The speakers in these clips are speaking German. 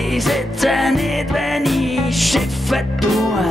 Ich sitze nicht, wenn ich Schiffe tue.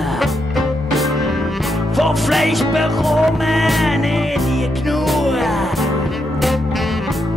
Von Fleisch bekomme ich nie genug.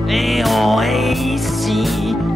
Ich heisse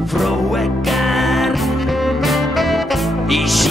Frauen gern. Ich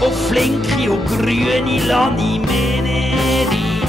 Auf linke und grüne lasse ich mich nicht ein.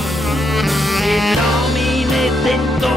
Ich lasse mich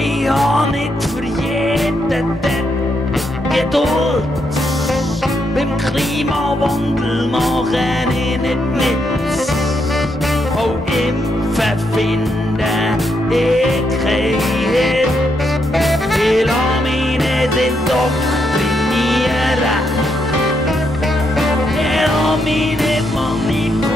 be on it Fordi at den. Er død. Hvem krimer vundel må rende ind et net Og oh, infa finda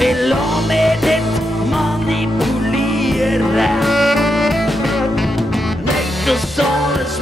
Ich lass mich nicht manipulieren. Nein, das alles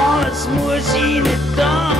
alles muss ich nicht da.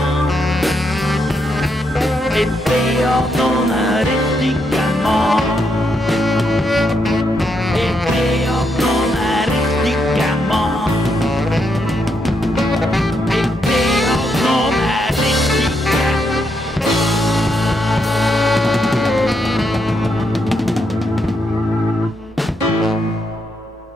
Ich bin ja noch ein